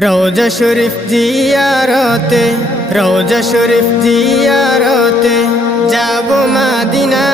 রওজা শরীফ জিয়ারতে, রওজা শরীফ জিয়ারতে যাব মাদিনা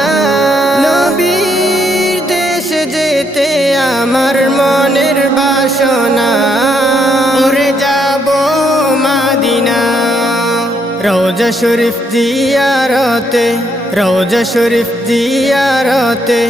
নবীর দেশে যেতে আমার মনের বাসনা। ওরে যাব মাদিনা রওজা শরীফ জিয়ারতে, রওজা শরীফ জিয়ারতে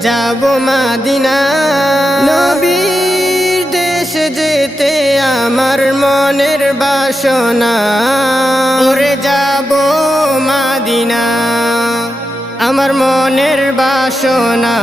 যাব মাদিনা যেতে আমার মনের বাসনা। ওরে যাব মাদিনা। আমার মনের বাসনা।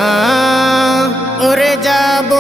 ওরে যাব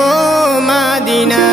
মাদিনা।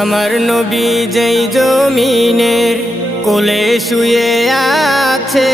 আমার নবী যেই জমিনের কোলে শুয়ে আছে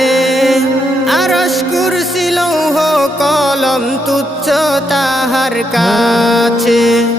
আরস কুরসি, লৌহ কলম, তুচ্ছ তাহার কাছে।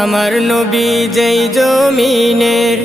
আমার নবী যেই জমিনের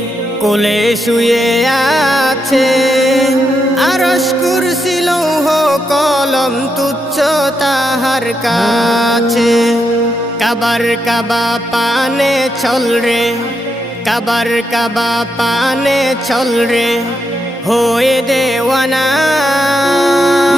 কোলে শুয়ে আছে আরস কুরসি, লৌহ কলম তুচ্ছ তাহার কাছে। কাবার কাবা পানে ছল রে, কাবার কাবা পানে ছল রে, হয়ে দেওয়ানা।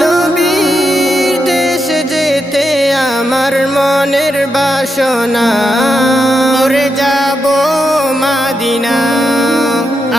নবীর দেশে যেতে আমার মনের বাসনা। মাদিনা,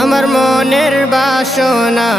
আমার মনের বাসনা।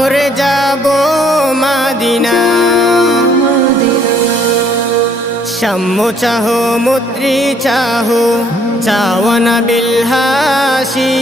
ওরে যাব মাদিনা। সাম্য চাহ মুদ্রি চাহ, চাওয়ানা বিলহাসি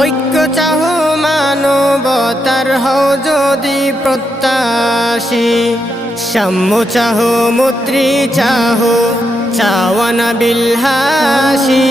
ঐক্য চাহ, মানবতার হও যদি প্রত্যাশী। সাম্য চাহ মুদ্রি চাহ, চাওয়ানা বিলহাসি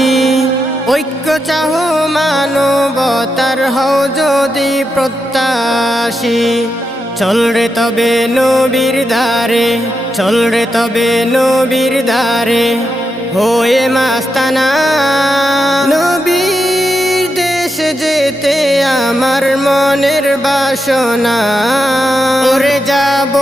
ঐক্য চাহ মানবতার হও যদি প্রত্যাশী। চল রে তবে নবীর দ্বারে, চল রে তবে নবীর দ্বারে, হয়ে মাস্তানা। নবীর দেশ যেতে আমার মনের বাসনা। ওরে যাব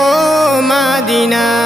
মাদিনা।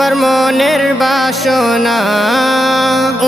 আমার মনের বাসনা,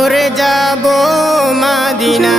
ওরে যাব মাদিনা।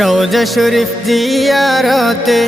রওজা শরীফ জিয়ারতে,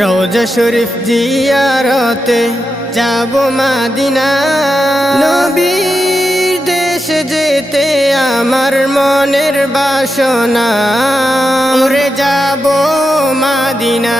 রওজা শরীফ জিয়ারতে যাব মাদিনা। নবীর দেশে যেতে আমার মনের বাসনা, ওরে যাব মাদিনা।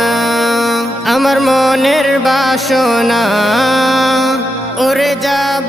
আমার মনের বাসনা ওরে যাব